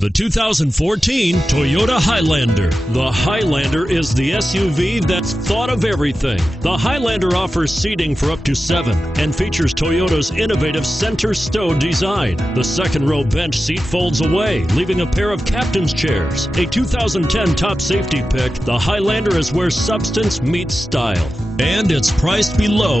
The 2014 Toyota Highlander. The Highlander is the SUV that's thought of everything. The Highlander offers seating for up to seven and features Toyota's innovative center stow design. The second row bench seat folds away, leaving a pair of captain's chairs. A 2010 top safety pick, the Highlander is where substance meets style. And it's priced below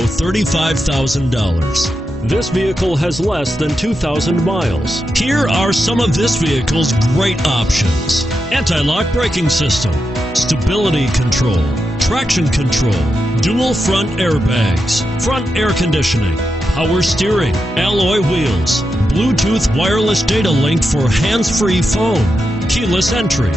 $35,000. This vehicle has less than 2,000 miles. Here are some of this vehicle's great options. Anti-lock braking system, stability control, traction control, dual front airbags, front air conditioning, power steering, alloy wheels, Bluetooth wireless data link for hands-free phone, keyless entry,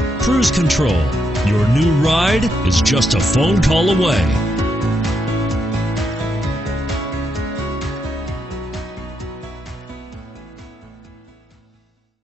cruise control. Your new ride is just a phone call away.